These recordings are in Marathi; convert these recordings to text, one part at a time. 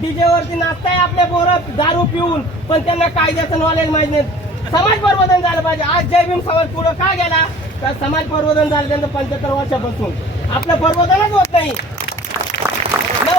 डीजे वरती नाचताय आपले पोरं दारू पिऊन पण त्यांना कायद्याचं नॉलेज माहीत नाही. समाज परिवर्तन झालं पाहिजे. आज जय भीम समाज पुढे का गेला? तर समाज परिवर्तन झालं त्यांचं पंच्याहत्तर वर्षापासून. आपलं परिवर्तनच होत नाही. नऊ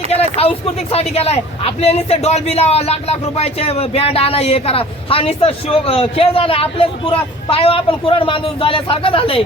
केलाय सांस्कृतिकसाठी केलाय आपले नुसते डॉल्बी लावा लाख लाख रुपयाचे बँड आणा हे करा. हा नुसतं शो खेळ झाला आपले पुरा पायवा आपण कुरण बांधून झाल्यासारखं झालंय.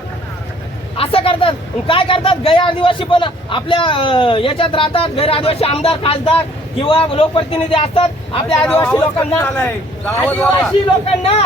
असं करतात. काय करतात? गैर आदिवासी पण आपल्या याच्यात राहतात. गैर आदिवासी आमदार खासदार किंवा लोकप्रतिनिधी असतात. आपल्या आदिवासी लोकांना आदिवासी लोकांना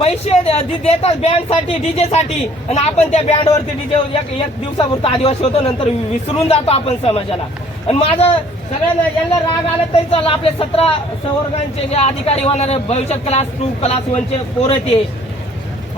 पैसे देतात बँडसाठी डीजे साठी आणि आपण त्या बँड वरती डीजे एक एक दिवसापुरतं आदिवासी होतो नंतर विसरून जातो आपण समाजाला. आणि माझं सगळ्यांना यांना राग आला तरी चाललं. आपले सतरा संवर्गांचे जे अधिकारी होणारे भविष्यात क्लास टू क्लास वनचे पोरं ते.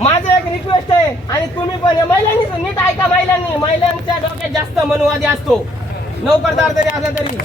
माझं एक रिक्वेस्ट आहे आणि तुम्ही पण महिलांनी नीट ऐका महिलांनी. महिलांच्या डोक्यात जास्त मनुवादी असतो. नोकरदार जरी असला तरी.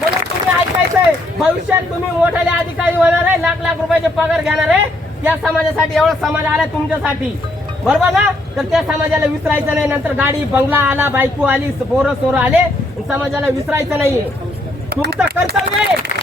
म्हणून तुम्ही ऐकायचंय भविष्यात तुम्ही मोठाले अधिकारी होणार आहे लाख लाख रुपयाचे पगार घेणार आहे. त्या समाजासाठी एवढा समाज आला तुमच्यासाठी. बरोबर ना? तर त्या समाजाला विसरायचं नाही नंतर गाडी बंगला आला बायको आली पोरं सोरं आले समाजाला विसरायचं नाहीये. तुमचं कर्तव्य आहे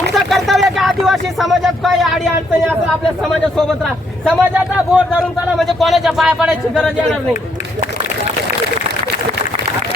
तुमचं कर्तव्य की आदिवासी समाजात काही अडी अडचणी असं आपल्या समाजासोबत राहा समाजाचा बोट धरून चला म्हणजे कोणाच्या पाया पडायची गरज येणार नाही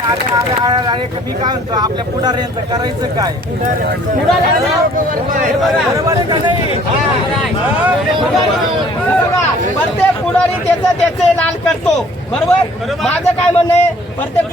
अरे अरे अरे अरे मी काय म्हणतो आपल्या पुढाऱ्यांचं करायचं काय बरोबर आहे का नाही प्रत्येक पुढारी त्याचं त्याचे लाल करतो. बरोबर? माझं काय म्हणणं आहे प्रत्येक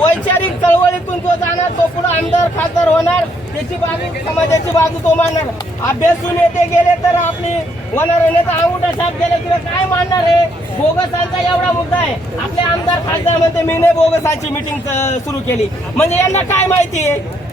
वैचारिक चळवळीतून जो जाणार तो पुढे आमदार खासदार होणार त्याची बाजू समाजाची बाजू तो मांडणार. अभ्यासू नेते गेले तर आपली होणार नेता अंगुठा छाप गेले किंवा काय मांडणार आहे बोगसांचा एवढा मुद्दा आहे. आपले आमदार खासदार म्हणते मी नाही बोगसाची मिटिंग सुरू केली. म्हणजे यांना काय माहिती आहे?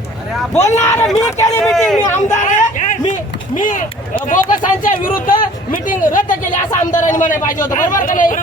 बोलणार मी केली मिटिंग मी आमदार आहे. मी मी बोगसांच्या विरुद्ध मीटिंग रद्द केली असं आमदारांनी म्हणायला पाहिजे होतं. बरोबर का नाही?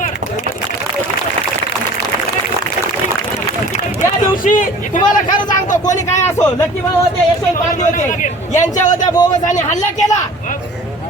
त्या दिवशी तुम्हाला खरं सांगतो कोणी काय असो लकीबा होते यशवंत पारधी होते यांच्या होत्या बोगसाने हल्ला केला.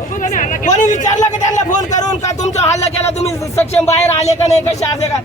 कोणी विचारलं का त्यांना फोन करून? का तुमचा हल्ला केला? तुम्ही सक्षम बाहेर आले का नाही? कसे असे का?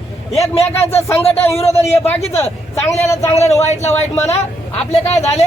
एकमेकांचं संघटन विरोधन हे बाकीचं. चांगल्याला चांगलं वाईटला वाईट म्हणा. आपले काय झाले?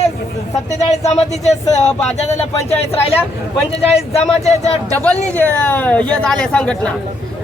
सत्तेचाळीस जमातीचे स- पंचेचाळीस राहिल्या. पंचेचाळीस जमाचे डबलनी हे झाले संघटना.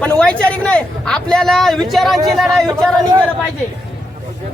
पण वैचारिक नाही. आपल्याला विचारांची लढाई विचारांनी केलं पाहिजे.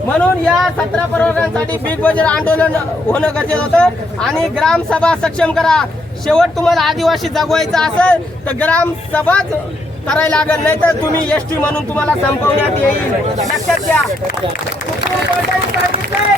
म्हणून या सतरा प्रवर्गांसाठी बिग बजेट आंदोलन होणं गरजेचं होतं. आणि ग्रामसभा सक्षम करा. शेवट तुम्हाला आदिवासी जगवायचं असेल तर ग्रामसभाच करायला लागेल. नाही तर तुम्ही एस टी म्हणून तुम्हाला संपवण्यात येईल. लक्षात घ्या.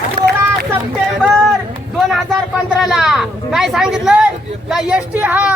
सोळा सप्टेंबर दोन हजार पंधराला काय सांगितलं का एस टी हा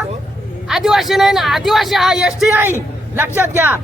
आदिवासी नाही ना आदिवासी हा एस टी नाही. लक्षात घ्या.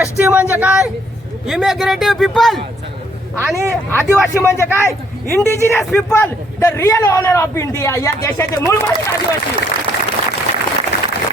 एस टी म्हणजे काय? इमिग्रेटिव्ह पीपल आणि आदिवासी म्हणजे काय? Indigenous people the real owner of India या देशाचे मूळ मालिक आदिवासी.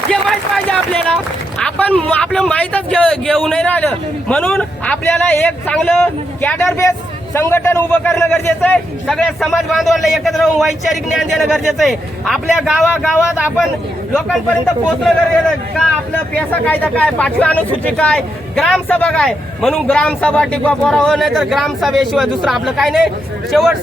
हे माहीत पाहिजे आपल्याला आपण आपलं माहीतच घेऊ नाही राहिलं. म्हणून आपल्याला एक चांगलं कॅडर बेस संघटन उभं करणं गरजेचं आहे. सगळ्या समाज बांधवांना एकत्र राहून वैचारिक ज्ञान देणं गरजेचं आहे. आपल्या गावा गावात आपण लोकांपर्यंत पोहोचणं गरजेचं. का आपलं पेसा कायदा काय पाचवी अनुसूची काय? ग्रामसभा काय? म्हणून ग्रामसभा टिकवा पोरावं नाही तर ग्रामसभेशिवाय दुसरं आपलं काय नाही. शेवट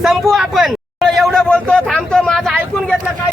संपू आपण. एवढं बोलतो थांबतो माझं ऐकून घेतलं काय?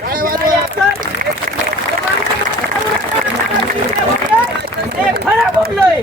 खरं बोललोय.